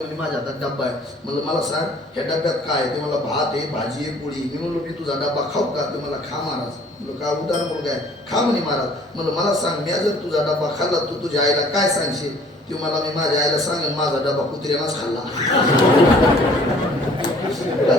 माझ्या हातात डब्बा आहे. म्हणलं मला सांग ह्या डब्यात काय? ते मला भात आहे भाजी आहे पोळी मी म्हणलो मी तुझा डब्बा खाऊ का? ते मला खा महाराज. म्हणलं का? उदार मुलगा आहे. खा म्हणे महाराज. म्हणलं मला सांग मी जर तुझा डब्बा खाल्ला तू तुझ्या आईला काय सांगशील? ती मला मी माझ्या आईला सांगेन माझा डब्बा कुत्र्यानंच खाल्ला.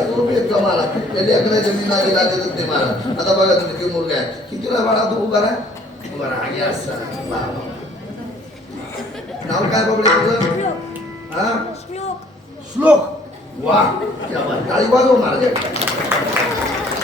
तो कमाल आहे. त्या लेकराच्या मी लागतच नाही महाराज. आता बघा तुम्ही ते मुलगा आहे. कितीला बाळा तू उभा राहा? राहा. नाव काय बाबडे तुझं? हा? श्लोक. वा. टाळी वाजव महाराज.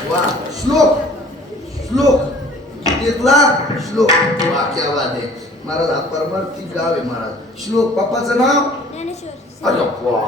वा. श्लोक. श्लोक. तिथला श्लोक. वा क्या बात आहे. महाराज हा परमार्थिक गाव आहे महाराज. श्लोक. पप्पाचं नाव? अरे वा.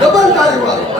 डबल टाळी वाजव.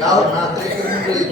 गाव नातेवाईक मंडळी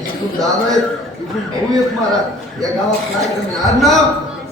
आहेत महाराज या गावात काय कमी आडनाव?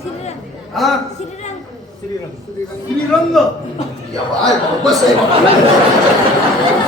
श्रीरंग. हा? श्रीरंग. या बाय बस आहे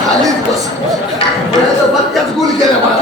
खालीच बस. बत्त्याच गुल केल्या मला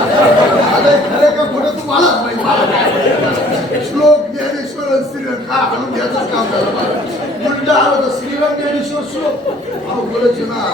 आता खरे का खोटं तू मलाच माहिती मला श्लोक ज्ञानेश्वर श्रीरंग. हा आणून घ्यायचंच काम झालं मला आलं तर श्रीरंग ज्ञानेश्वर श्लोक. अहो बोलायचे ना.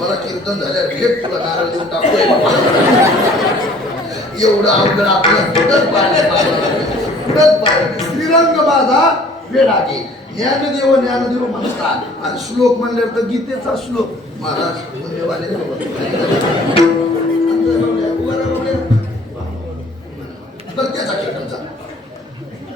मला कीर्तन झाल्यावर भेट तुला नारळ देऊन टाकतोय. एवढं अवघड आपलं कुठंच पाहिजे. कुठंच पाहिजे श्रीरंग माझा वेळा घे ज्ञानदेव ज्ञानदेव म्हणतात. आणि श्लोक म्हणल्यावर तर गीतेचा श्लोक. महाराज त्याचा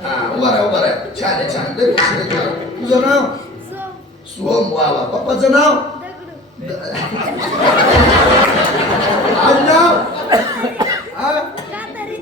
हा उभा राहा उभा राहा. छान आहे छान. तुझं. नाव? सोम. वा वा. पप्पाचं नाव? दगडू. आज नाव हा कातारी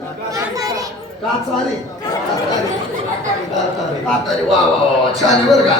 कातारी काचारे वा वा वा छान बरं का.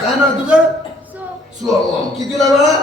काय नाव तुझं? सोम कितीला बाळा?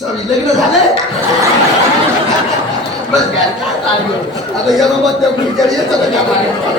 सावी लग्न झाले? बस काय? आता या बाबा त्या मुलीकडे येतं का त्या बाळाला?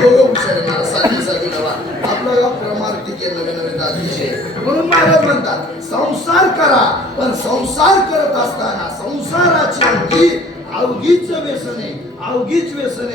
दोघं हुशार आहे मला साधी साधी नवा आपला गाव प्रमार्थिक आहे नवे नवे दादीचे म्हणून महाराज म्हणतात संसार करा पण संसार करत असताना संसाराची अवघी अवघीच व्यसन आहे. अवघीच व्यसन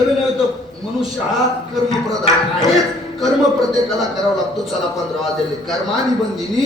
नवीन नवे तर मनुष्य हा कर्मप्रधान आहे कर्म प्रत्येकाला करावा लागतो. चला पंधरा वाजले. कर्मानी बंदिनी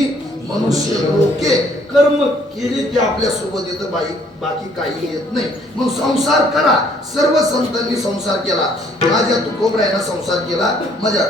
मनुष्य लोके कर्म केले ते आपल्यासोबत येतं. बाई बाकी काही येत नाही. मग संसार करा. सर्व संतांनी संसार केला. माझ्या तुकोबरायना संसार केला. माझ्या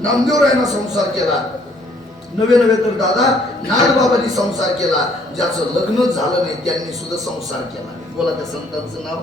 नामदेवरायना संसार केला. नवे नवे तर दादा नागबाबांनी संसार केला. ज्याचं लग्न झालं नाही त्यांनी सुद्धा संसार केला. बोला त्या संतांचं नाव.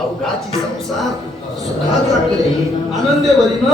अवघाची संसार सुखाचा करे आनंदे भरीन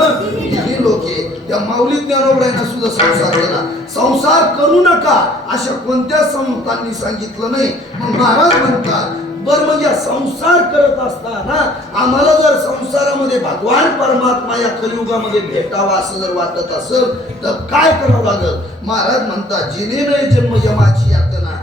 ही लोके त्या माऊली ज्ञानोबरायना सुद्धा संसार केला. संसार करू नका अशा कोणत्या संतांनी सांगितलं नाही. महाराज म्हणतात बर या संसार करत असताना आम्हाला जर संसारामध्ये भगवान परमात्मा या कलियुगामध्ये भेटावा असं जर वाटत असेल तर काय करावं लागल? महाराज म्हणतात जिने नाही जन्म यमाची यातना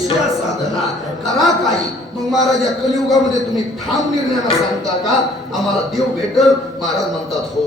आणि आयुष्या साधना करा काही. मग महाराज या कलियुगामध्ये तुम्ही ठाम निर्णयाला सांगता का? आम्हाला देव भेटल महाराज म्हणतात हो.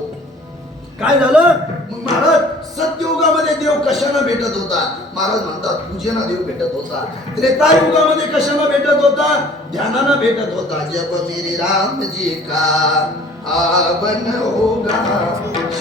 काय झालं? मग महाराज सत्ययुगामध्ये देव कशानं भेटत होता? महाराज म्हणतात पूजेना देव भेटत होता. त्रेतायुगामध्ये कशानं भेटत होता? ध्यानानं भेटत होता. जब मेरे राम जी का आवन होगा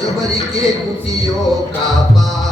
शबरी के कुटियों का पा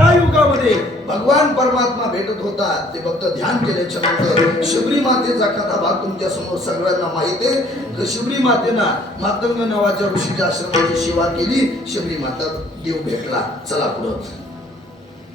त्रेतायुगामध्ये भगवान परमात्मा भेटत होता ते फक्त ध्यान केल्याच्यानंतर शिबरी मातेचा कथा भाग तुमच्यासमोर सगळ्यांना माहिती आहे. शिबरी मातेना मातंग नावाच्या ऋषीच्या आश्रमाची सेवा केली. शिबरी माता देव भेटला. चला पुढं.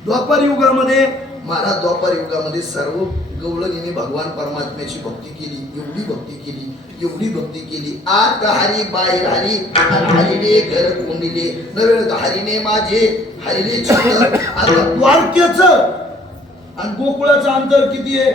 द्वापार युगामध्ये महाराज द्वापार युगामध्ये सर्व गवळणीने भगवान परमात्म्याची भक्ती केली एवढी भक्ती केली एवढी भक्ती केली. आत हरी बाहेर हरी हरीने घर कोंडिले. नवे हरीने माझे आता द्वारकेच आणि गोकुळाचं अंतर किती आहे?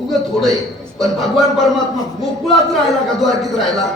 उग थोडं आहे पण भगवान परमात्मा गोकुळात राहिला का द्वारकेत राहिला?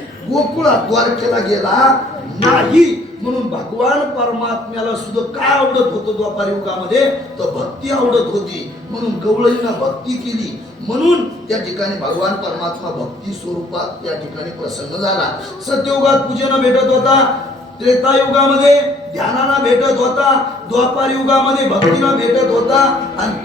गोकुळात द्वारकेला गेला नाही. म्हणून भगवान परमात्म्याला सुद्धा काय आवडत होतं द्वापार युगामध्ये तर भक्ती आवडत होती. म्हणून गवळीनं भक्ती केली. म्हणून त्या ठिकाणी भगवान परमात्मा भक्ती स्वरूपात त्या ठिकाणी प्रसन्न झाला. सत्ययुगात पूजेनं भेटत होता. त्रेतायुगामध्ये ध्यानाला भेटत होता द्वापार युगामध्ये भक्तीला भेटत होता आणि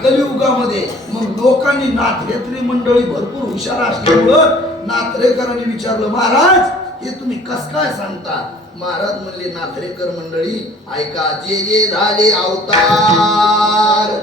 कलियुगामध्ये मग लोकांनी नाथरेत्री मंडळी भरपूर हुशार असल्यामुळं नाथरेकरांनी विचारलं महाराज हे तुम्ही कस काय सांगता? महाराज म्हणले नाथरेकर मंडळी ऐका जे जे झाले अवतार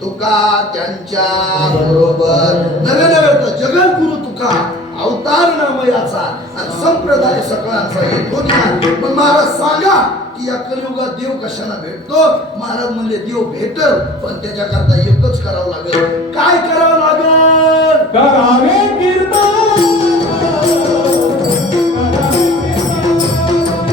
तुका त्यांच्या बरोबर. नव्या नव्या जगन गुरु तुका. आणि संप्रदाय सगळ्यांचा येतो पण महाराज सांगा की या कलियुगात देव कशाला भेटतो? महाराज म्हणले देव भेटल पण त्याच्याकरता एकच करावं लागेल. काय करावं